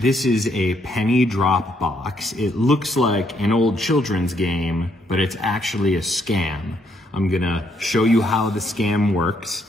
This is a penny drop box. It looks like an old children's game, but it's actually a scam. I'm gonna show you how the scam works.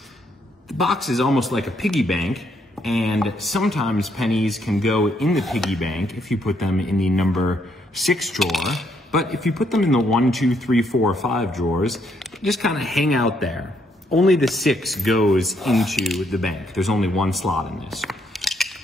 The box is almost like a piggy bank, and sometimes pennies can go in the piggy bank if you put them in the number six drawer. But if you put them in the one, two, three, four, five drawers, just kind of hang out there. Only the six goes into the bank. There's only one slot in this.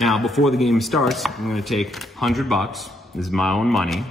Now, before the game starts, I'm gonna take 100 bucks, this is my own money,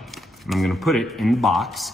and I'm gonna put it in the box,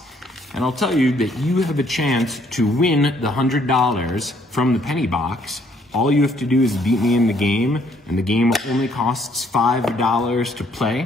and I'll tell you that you have a chance to win the $100 from the penny box. All you have to do is beat me in the game, and the game only costs $5 to play.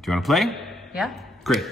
Do you wanna play? Yeah? Great.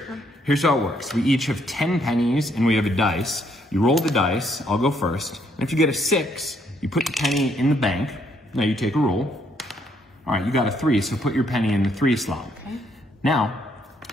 Here's how it works. We each have 10 pennies and we have a dice. You roll the dice, I'll go first. And if you get a six, you put the penny in the bank. Now you take a roll. All right, you got a three, so put your penny in the three slot. Okay. Now,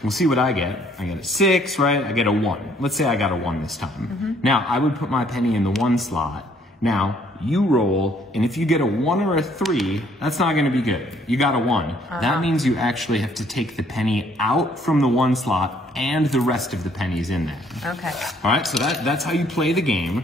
we'll see what I get. I get a six, right? I get a one. Let's say I got a one this time. Mm-hmm. Now, I would put my penny in the one slot. Now, you roll, and if you get a one or a three, that's not gonna be good. You got a one. Uh-huh. That means you actually have to take the penny out from the one slot and the rest of the pennies in there. Okay. All right, so that, that's how you play the game.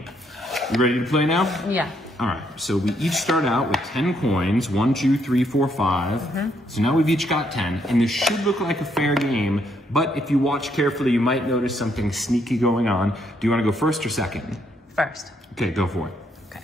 You ready to play now? Yeah. All right, so we each start out with 10 coins, one, two, three, four, five. Mm-hmm. So now we've each got 10, and this should look like a fair game, but if you watch carefully, you might notice something sneaky going on. Do you wanna go first or second? First. Okay, go for it. Okay.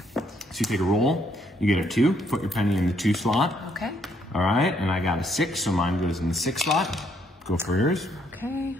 So you take a roll, you get a two, put your penny in the two slot. Okay. All right, and I got a six, so mine goes in the six slot. Go for yours. Okay.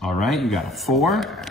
All right, you got a four.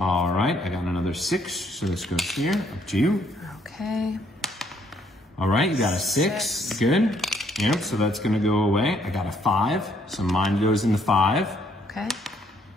All right, I got another six, so this goes here, up to you. Okay. All right, you got a six. Six. Good. Yep, so that's gonna go away. I got a five, so mine goes in the five. Okay.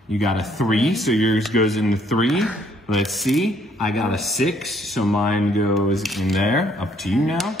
You got a three, so yours goes in the three. Let's see. I got a six, so mine goes in there. Up to you now.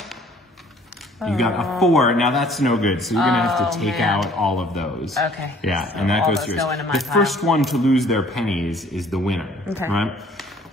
You got a oh. four. Now that's no good, so you're gonna have to Oh, take man. out all of those. Okay, Yeah, so and that goes yours. go the pile. first one to lose their pennies is the winner. Okay. Right?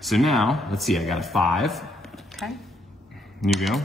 So now, let's see. I got a five. Okay. You go.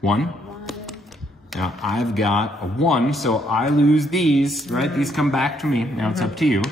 One. Now I've got a one, so I lose these, right? These come back to me. Now it's up to you.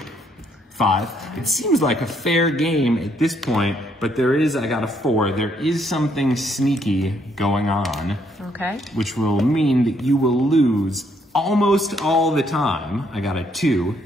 Five. It seems like a fair game at this point, but there is, I got a four. There is something sneaky going on, Okay. which will mean that you will lose almost all the time. I got a two,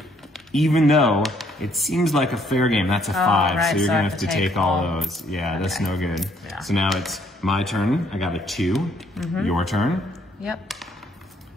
even though it seems like a fair game. That's a five, Oh, right, so you're so gonna have to take take all all- those. Yeah, that's no good. Yeah. So now it's my turn. I got a 2 Mm-hmm. Your turn. Yep.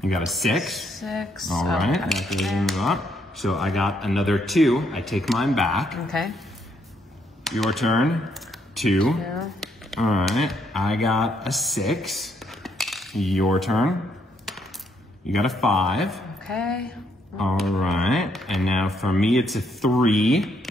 You got a six. Six. All right, Okay. that goes in the. So I got another two. I take mine back. Okay. Your turn. Two. Yeah. All right. I got a six. Your turn. You got a five. Okay. All right. And now for me, it's a three.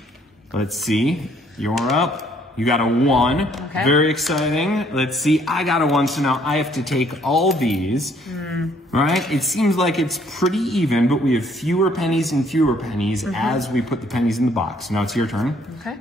Let's see. You're up. You got a one. Okay. Very exciting. Let's see. I got a one. So now I have to take all these. Hmm. Right? It seems like it's pretty even, but we have fewer pennies and fewer pennies mm-hmm. as we put the pennies in the box. Now it's your turn. Okay.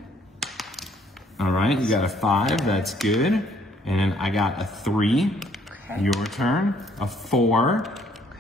All right. You got a five. That's good. And then I got a three. Okay. Your turn. A four.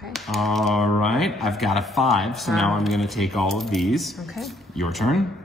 Okay. All right, I've got a five, so now I'm gonna take all of these. Okay. Your turn.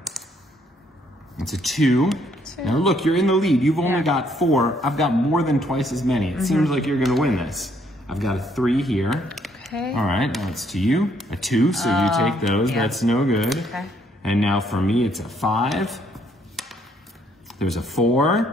It's a two. Two. Now look, you're in the lead. You've only Yeah. got four. I've got more than twice as many. It seems mm-hmm. like you're gonna win this. I've got a three here. Okay. All right, now it's to you. A two, so you oh, take those. yeah. That's no good. Okay. And now for me, it's a five. There's a four.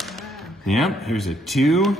Yep, here's a two.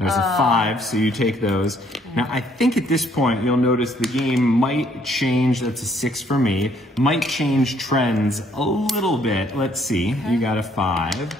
There's a five, so you take those. Now, I think at this point, you'll notice the game might change. That's a six for me. Might change trends a little bit. Let's see. You got a five.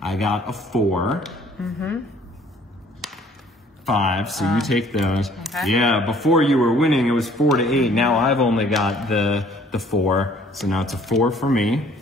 I got a 4 mm-hmm. Five, so you uh, take those. okay. Yeah, before you were winning, it was four to eight. Now I've only got the the four, so now it's a four for me.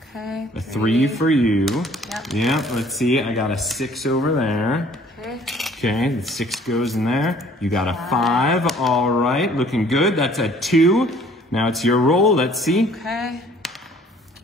Okay. A three for you. Yep. Yep, let's see. I got a six over there. Okay. Okay, the six goes in there. You got a five. All right, looking good. That's a two. Now it's your roll. Let's see. Okay.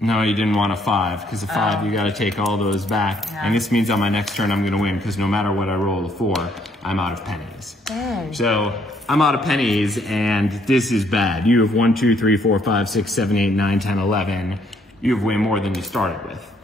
No, you didn't want a five, because a oh. five, you gotta take all those back. Yeah. And this means on my next turn, I'm gonna win, because no matter what I roll a four, I'm out of pennies. Dang. So I'm out of pennies, and this is bad. You have one, two, three, four, five, six, seven, eight, nine, ten, eleven. You have way more than you started with.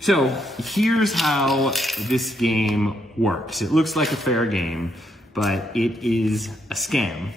So here's how this game works. It looks like a fair game, but it is a scam.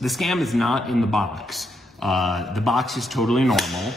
The scam is not in the box. Uh, the box is totally normal.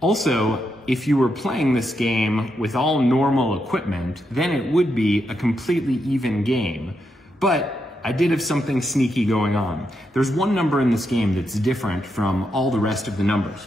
Also, if you were playing this game with all normal equipment, then it would be a completely even game. But I did have something sneaky going on. There's one number in this game that's different from all the rest of the numbers.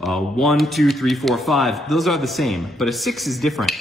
Uh, one, two, three, four, five, those are the same, but a six is different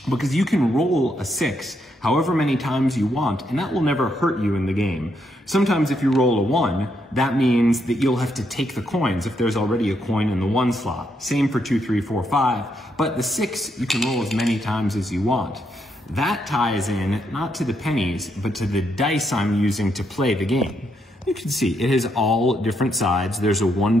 because you can roll a six however many times you want, and that will never hurt you in the game. Sometimes if you roll a one, that means that you'll have to take the coins if there's already a coin in the one slot. Same for two, three, four, five, but the six you can roll as many times as you want. That ties in not to the pennies, but to the dice I'm using to play the game. You can see it has all different sides. There's a one,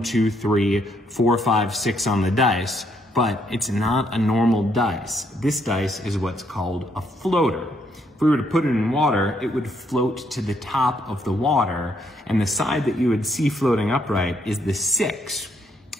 two, three, four, five, six on the dice, but it's not a normal dice. This dice is what's called a floater. If we were to put it in water, it would float to the top of the water, and the side that you would see floating upright is the six.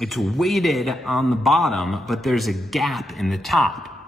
It's weighted on the bottom, but there's a gap in the top.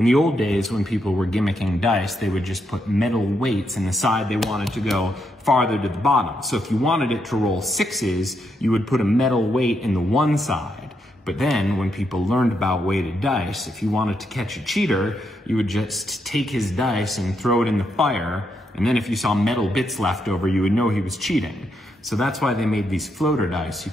In the old days, when people were gimmicking dice, they would just put metal weights in the side they wanted to go farther to the bottom. So if you wanted it to roll sixes, you would put a metal weight in the one side. But then, when people learned about weighted dice, if you wanted to catch a cheater, you would just take his dice and throw it in the fire, and then if you saw metal bits left over, you would know he was cheating. So that's why they made these floater dice. You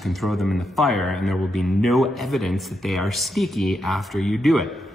can throw them in the fire, and there will be no evidence that they are sneaky after you do it.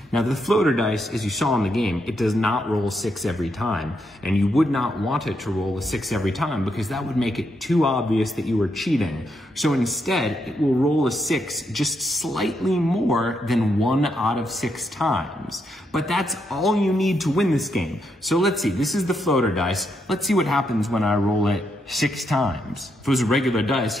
Now the floater dice, as you saw in the game, it does not roll six every time, and you would not want it to roll a six every time because that would make it too obvious that you were cheating. So instead, it will roll a six just slightly more than one out of six times. But that's all you need to win this game. So let's see, this is the floater dice. Let's see what happens when I roll it six times. If it was a regular dice,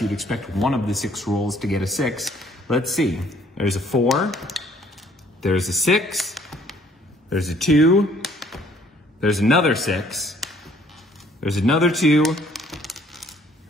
you'd expect one of the six rolls to get a six. Let's see, there's a four, there's a six, there's a two, there's another six, there's another two, and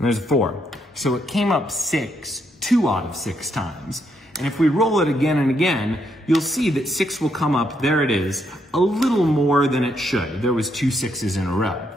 there's a four. So it came up six, two out of six times. And if we roll it again and again, you'll see that six will come up, there it is, a little more than it should. There was two sixes in a row.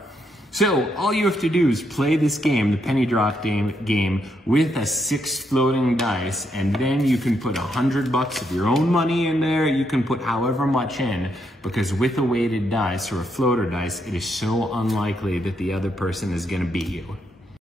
So all you have to do is play this game, the penny drop game, game with a six floating dice, and then you can put a hundred bucks of your own money in there. You can put however much in, because with a weighted dice or a floater dice, it is so unlikely that the other person is going to beat you.